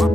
What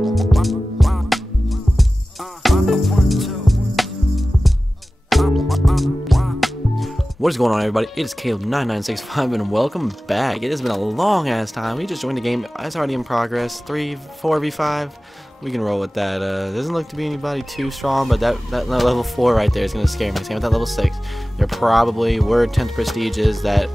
is going on everybody? It is Caleb9965 and welcome back. It has been a long ass time. We just joined the game. It's already in progress. 3, 4v5. We can roll with that. Uh, doesn't look to be anybody too strong, but that, that level 4 right there is going to scare me. Same with that level 6. They're probably, word 10th prestige is that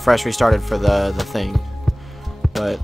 fresh restarted for the, the thing. But,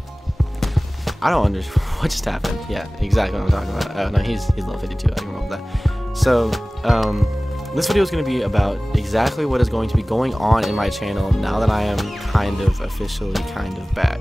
I don't understand. What just happened? Yeah, exactly what I'm talking about. Oh, no, he's, he's level 52. I can roll that. So, um, this video is going to be about exactly what is going to be going on in my channel now that I am kind of officially kind of back.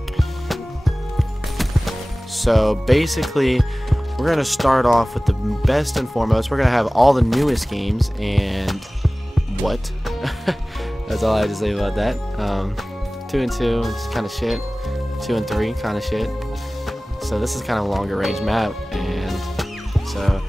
So basically, we're going to start off with the best and foremost. We're going to have all the newest games and what? That's all I have to say about that. Um, 2 and 2, it's kind of shit. 2 and 3, kind of shit. So this is kind of a longer range map and so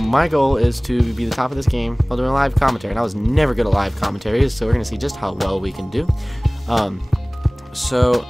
my goal is to be the top of this game while doing live commentary. And I was never good at live commentaries, so we're going to see just how well we can do. Um, so...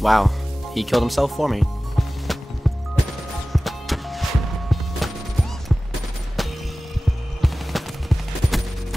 Wow, he killed himself for me.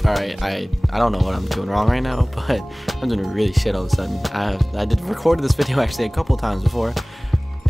Alright, I I don't know what I'm doing wrong right now, but I'm doing really shit all of a sudden. I I did recorded this video actually a couple times before,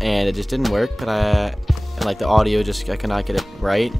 and it just didn't work. But I like the audio just I cannot get it right.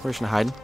where's you hiding?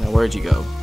Now where'd you go?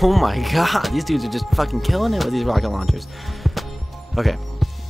Oh my god, these dudes are just fucking killing it with these rocket launchers. Okay,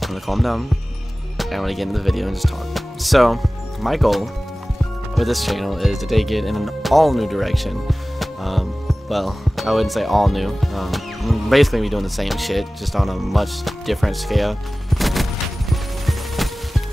I'm gonna calm down. I want to get into the video and just talk. So, my goal with this channel is to take it in an all new direction. Um, well, I wouldn't say all new. Um, basically, we doing the same shit, just on a much different scale.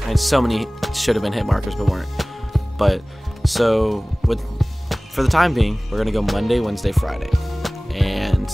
And so many should have been hit markers, but weren't. But so with for the time being, we're gonna go Monday, Wednesday, Friday, and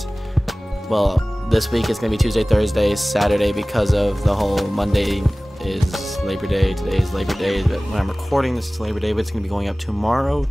well, this week it's gonna be Tuesday, Thursday, Saturday because of the whole Monday is Labor Day. Today is Labor Day. But when I'm recording this, is Labor Day, but it's going to be going up tomorrow,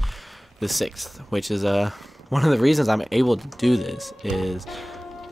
the 6th, which is uh, one of the reasons I'm able to do this is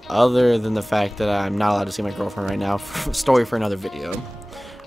other than the fact that I'm not allowed to see my girlfriend right now, story for another video.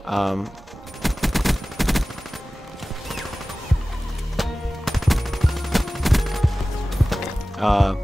Um, uh,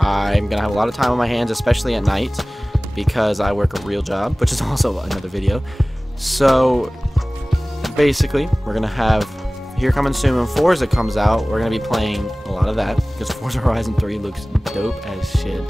I'm going to have a lot of time on my hands, especially at night, because I work a real job, which is also another video. So, basically, we're going to have Here Coming Soon when Forza comes out. We're going to be playing a lot of that, because Forza Horizon 3 looks dope as shit.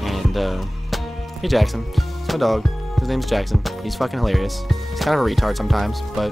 And, uh, hey Jackson, it's my dog. His name's Jackson. He's fucking hilarious. He's kind of a retard sometimes, but,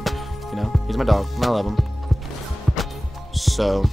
you know, he's my dog, and I love him. So,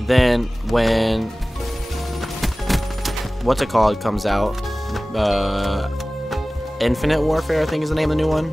then when what's it called comes out, uh, Infinite Warfare, I think is the name of the new one.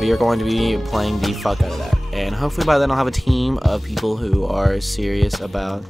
We are going to be playing the fuck out of that. And hopefully by then I'll have a team of people who are serious about,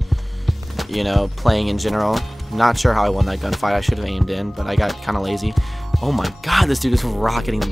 you know, playing in general. Not sure how I won that gunfight. I should have aimed in, but I got kind of lazy. Oh my god, this dude is rocketing.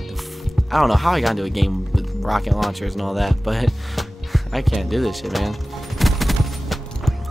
I don't know how I got into a game with rocket launchers and all that, but I can't do this shit, man.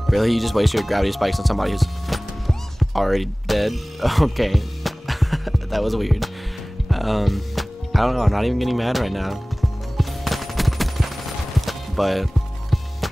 Really? You just waste your gravity spikes on somebody who's already dead? Okay. that was weird. Um, I don't know. I'm not even getting mad right now. But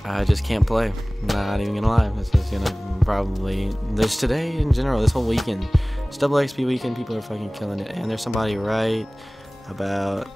I just can't play. Not even gonna lie. This is gonna probably this today in general. This whole weekend. It's double XP weekend. People are fucking killing it. And there's somebody right about.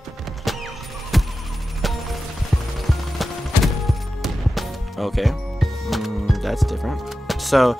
Okay, mm, that's different. So,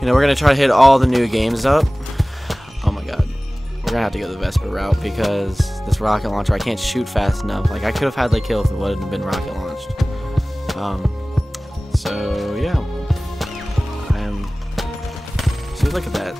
you know, we're gonna try to hit all the new games up. Oh my god gonna have to go the Vesper route because this rocket launcher I can't shoot fast enough. Like I could have had the kill if it wouldn't have been rocket launched. Um, so yeah, I am. See, look at that.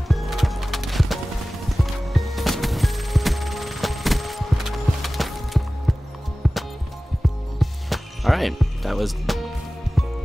All right, that was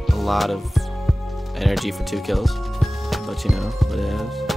a lot of energy for two kills, but you know what it is.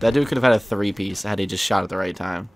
That dude could have had a three piece had he just shot at the right time.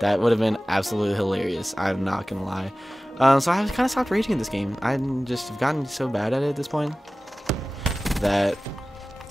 That would have been absolutely hilarious. I'm not gonna lie. Um, so I kind of stopped raging at this game. I just have gotten so bad at it at this point that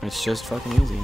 it's just fucking easy.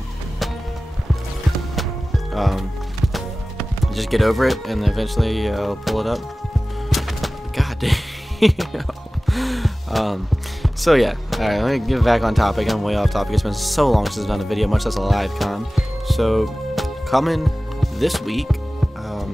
Um, just get over it, and eventually uh, pull it up. God damn. um, so yeah, alright, let me get back on topic. I'm way off topic. It's been so long since I've done a video, much less a live con. So, coming this week, um,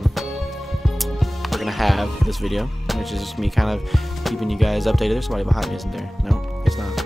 we're gonna have this video, which is just me kind of keeping you guys updated. There's somebody behind me, isn't there? No, it's not.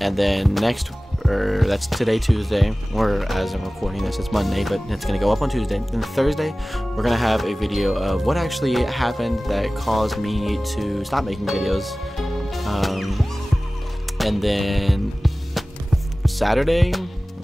And then next or that's today Tuesday, or as I'm recording this, it's Monday, but it's gonna go up on Tuesday. Then Thursday, we're gonna have a video of what actually happened that caused me to stop making videos. Um, and then Saturday,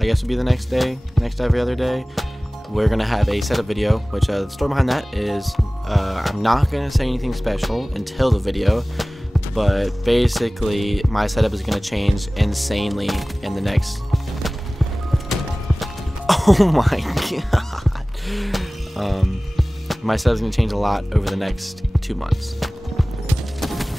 I guess would be the next day, next every other day. We're gonna have a setup video, which uh, the story behind that is uh, I'm not gonna say anything special until the video but basically my setup is to change insanely in the next oh my god um, my setup's to change a lot over the next two months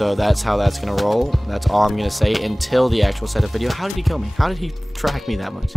so that's how that's going to roll. That's all I'm going to say until the actual setup video. How did he kill me? How did he track me that much?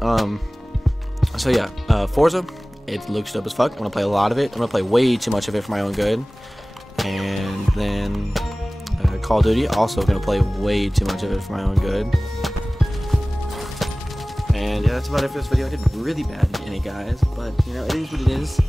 Um so yeah uh, Forza it looks dope as fuck. I'm going to play a lot of it. I'm going to play way too much of it for my own good. And then uh, Call of Duty, also going to play way too much of it for my own good. And yeah, that's about it for this video. I did really bad in it, guys, but you know, it is what it is.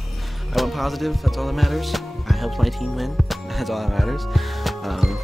I went positive, that's all that matters. I helped my team win, that's all that matters. Um,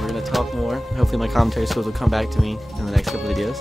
we're to talk more. Hopefully my commentary skills will come back to me in the next couple videos.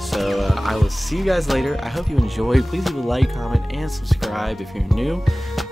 So uh, I will see you guys later. I hope you enjoyed. Please leave a like, comment, and subscribe if you're new.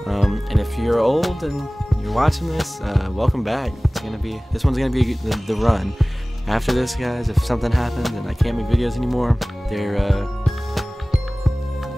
Um, and if you're old and you're watching this, uh, welcome back. It's gonna be this one's gonna be the, the, run. After this, guys, if something happens and I can't make videos anymore, there uh,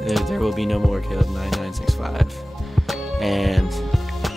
there, there will be no more Caleb 9965. And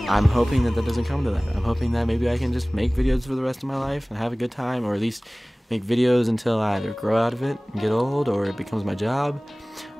I'm hoping that that doesn't come to that. I'm hoping that maybe I can just make videos for the rest of my life and have a good time, or at least make videos until I either grow out of it and get old, or it becomes my job.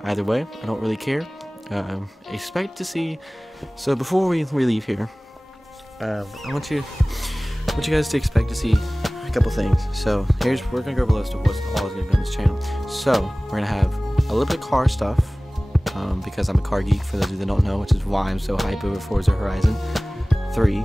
Either way, I don't really care. Um, expect to see. So before we, we leave here, um, I want you, want you guys to expect to see a couple things. So here's we're gonna go over a list of what's all is gonna be on this channel. So we're gonna have a little bit of car stuff um, because I'm a car geek. For those of you that don't know, which is why I'm so hype over Forza Horizon 3.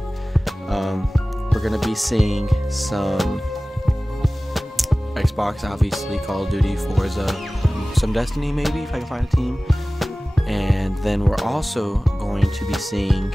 Um, we're gonna be seeing some Xbox, obviously, Call of Duty, Forza, some Destiny maybe if I can find a team. And then we're also going to be seeing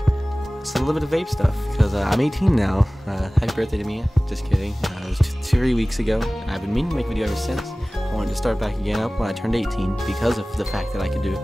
just a little bit of vape stuff because uh, I'm 18 now. Uh, happy birthday to me. Just kidding. Uh, it was three weeks ago, and I've been meaning to make a video ever since. I wanted to start back again up when I turned 18 because of the fact that I could do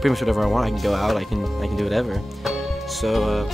pretty much whatever I want. I can go out. I can I can do whatever. So, uh,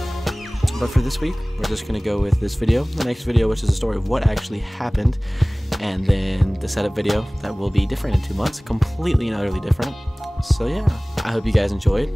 but for this week, we're just gonna go with this video. The next video, which is a story of what actually happened, and then the setup video that will be different in two months, completely and utterly different. So yeah, I hope you guys enjoyed.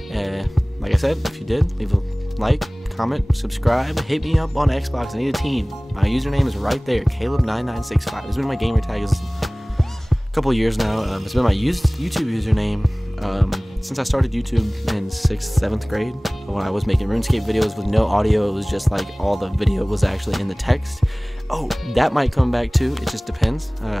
Uh, like I said, if you did, leave a like, comment, subscribe, hit me up on Xbox. I need a team. My username is right there, Caleb9965. It's been my gamer tag a couple years now. Um, it's been my YouTube username um, since I started YouTube in sixth, seventh grade. When I was making RuneScape videos with no audio, it was just like all the video was actually in the text. Oh, that might come back too. It just depends. Uh, I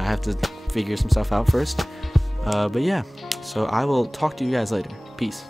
have to figure some stuff out first. Uh, but yeah, so I will talk to you guys later. Peace.